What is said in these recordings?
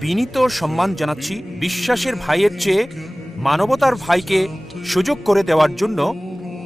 বিনীত সম্মান জানাচ্ছি বিশ্বাসের ভাইয়ের চেয়ে মানবতার ভাইকে সুযোগ করে দেওয়ার জন্য,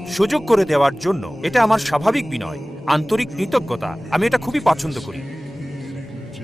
সুযোগ করে দেওয়ার জন্য। এটা আমার স্বাভাবিক বিনয়, আন্তরিক কৃতজ্ঞতা। আমি এটা খুবই পছন্দ করি।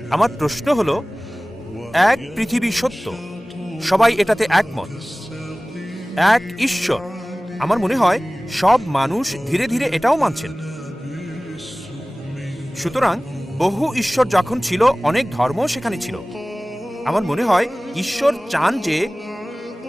আমার প্রশ্ন হলো, এক পৃথিবী সত্য, সবাই এটাতে একমত? এক ঈশ্বর। আমার মনে হয় সব মানুষ ধীরে ধীরে এটাও মানছেন। সুতরাং বহু ঈশ্বর যখন ছিল, অনেক ধর্ম সেখানে ছিল। আমার মনে হয় ঈশ্বর চান যে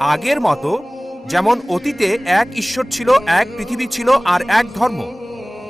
আগের মতো যেমন অতীতে এক ঈশ্বর ছিল, এক পৃথিবী ছিল আর এক ধর্ম।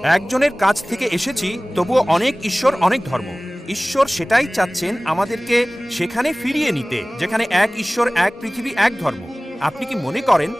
একজনের কাছ থেকে এসেছি, তবুও অনেক ঈশ্বর, অনেক ধর্ম। ঈশ্বর সেটাই চাচ্ছেন আমাদেরকে সেখানে ফিরিয়ে নিতে, যেখানে এক ঈশ্বর, এক পৃথিবী, এক ধর্ম। আপনি কি মনে করেন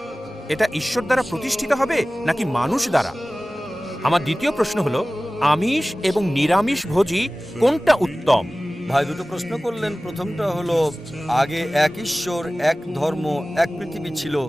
এটা ঈশ্বর দ্বারা প্রতিষ্ঠিত হবে নাকি মানুষ দ্বারা? আমার দ্বিতীয় প্রশ্ন হলো, আমিষ এবং নিরামিষ ভোজি কোনটা উত্তম? ভাই দুটো প্রশ্ন করলেন। প্রথমটা হলো আগে এক ঈশ্বর এক ধর্ম এক পৃথিবী ছিল।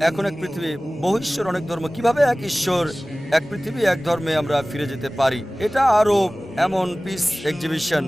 এখন এক পৃথিবী। বহু ঈশ্বর অনেক ধর্ম। কীভাবে এক ঈশ্বর এক পৃথিবী এক ধর্মে আমরা ফিরে যেতে পারি? এটা আরও এমন পিস এক্সিবিশন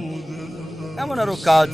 এমন আরও কাজ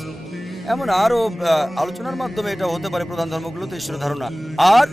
এমন আরও আহ, আলোচনার মাধ্যমে এটা হতে পারে প্রধান ধর্মগুলোতে ঈশ্বরের ধারণা। আর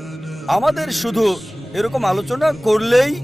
আমাদের শুধু এরকম আলোচনা করলেই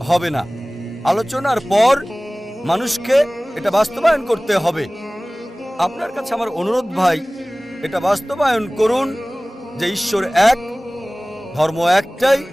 হবে না। আলোচনার পর মানুষকে এটা বাস্তবায়ন করতে হবে। আপনার কাছে আমার অনুরোধ ভাই, এটা বাস্তবায়ন করুন যে ঈশ্বর এক, ধর্ম একটাই।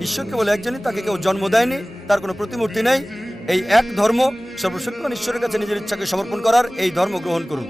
ঈশ্বর কেবল একজনই, তাকে কেউ জন্ম দেয়নি, তার কোনো প্রতিমূর্তি নেই। এই এক ধর্ম, সর্বশক্তিমান ঈশ্বরের কাছে নিজের ইচ্ছাকে সমর্পণ করার এই ধর্ম গ্রহণ করুন।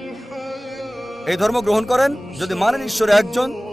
এই ধর্ম গ্রহণ করেন যদি মানেন ঈশ্বর একজন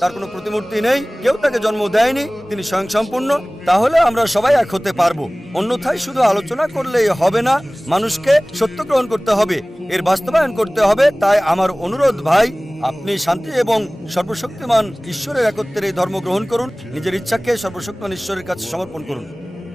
তার কোনো প্রতিমূর্তি নেই, কেউ তাকে জন্ম দেয়নি, তিনি স্বয়ং সম্পূর্ণ তাহলে আমরা সবাই এক হতে পারব। অন্যথায় শুধু আলোচনা করলেই হবে না, মানুষকে সত্য গ্রহণ করতে হবে, এর বাস্তবায়ন করতে হবে, তাই আমার অনুরোধ ভাই, আপনি শান্তি এবং সর্বশক্তিমান ঈশ্বরের একত্রের এই ধর্ম গ্রহণ করুন, নিজের ইচ্ছাকে সর্বশক্তিমান ঈশ্বরের কাছে সমর্পণ করুন।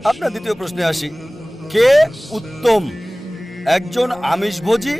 আপনার দ্বিতীয় প্রশ্নে আসি। কে উত্তম? একজন আমিষভোজী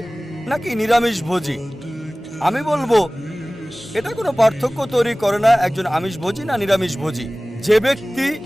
নাকি নিরামিষভোজী? আমি বলব এটা কোনো পার্থক্য তৈরি করে না একজন আমিষ আমিষভোজী না নিরামিষ নিরামিষভোজী যে ব্যক্তি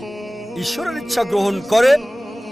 ঈশ্বরের ইচ্ছা গ্রহণ করে,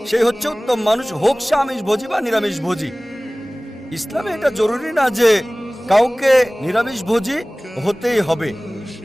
সেই হচ্ছে উত্তম মানুষ, হোক সে আমিষ আমিষভোজী বা নিরামিষ নিরামিষভোজী ইসলামে এটা জরুরি না যে কাউকে নিরামিষ নিরামিষভোজী হতেই হবে।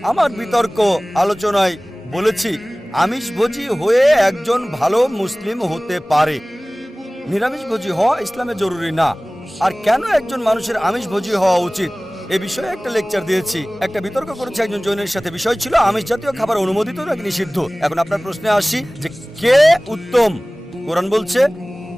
আমার বিতর্ক আলোচনায় বলেছি, আমিষ আমিষভোজী হয়ে একজন ভালো মুসলিম হতে পারে। নিরামিষ নিরামিষভোজী হওয়া ইসলামে জরুরি না। আর কেন একজন মানুষের আমিষ আমিষভোজী হওয়া উচিত? এ বিষয়ে একটা লেকচার দিয়েছি। একটা বিতর্ক করেছে একজন জৈনের সাথে। বিষয় ছিল আমিষ জাতীয় খাবার অনুমোদিত নাকি নিষিদ্ধ? এখন আপনার প্রশ্নে আসি যে কে উত্তম? কোরআন বলছে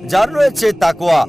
যার রয়েছে তাকোয়া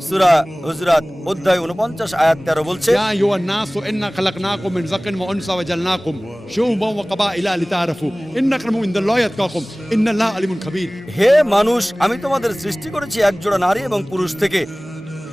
সুরা হুজরাত অধ্যায় উনপঞ্চাশ আয়াত তেরো বলছে হে মানুষ আমি তোমাদের সৃষ্টি করেছি একজোড়া নারী এবং পুরুষ থেকে।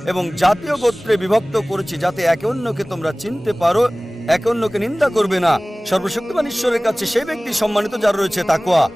এবং জাতীয় গোত্রে বিভক্ত করেছি যাতে একে অন্যকে তোমরা চিনতে পারো, একে অন্যকে নিন্দা করবে না। সর্বশক্তিমান ঈশ্বরের কাছে সেই ব্যক্তি সম্মানিত যার রয়েছে তাকোয়া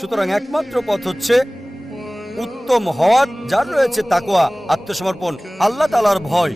সুতরাং একমাত্র পথ হচ্ছে উত্তম হওয়ার, যার রয়েছে তাকোয়া আত্মসমর্পণ, আল্লাহ তালার ভয়।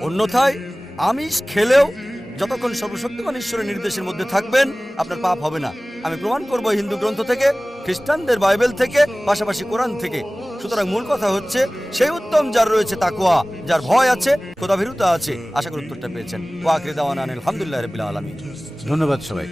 অন্যথায় আমিষ খেলেও যতক্ষণ সর্বশক্তিমান ঈশ্বরের নির্দেশের মধ্যে থাকবেন, আপনার পাপ হবে না। আমি প্রমাণ করব হিন্দু গ্রন্থ থেকে, খ্রিস্টানদের বাইবেল থেকে, পাশাপাশি কোরআন থেকে। সুতরাং মূল কথা হচ্ছে, সেই উত্তম যার রয়েছে তাকুয়া যার ভয় আছে খোদাভীরুতা আছে, আশা করি উত্তরটা পেয়েছেন। ওয়াকরি দাওয়ান আলহামদুলিল্লাহ রবিল আলমী ধন্যবাদ সবাই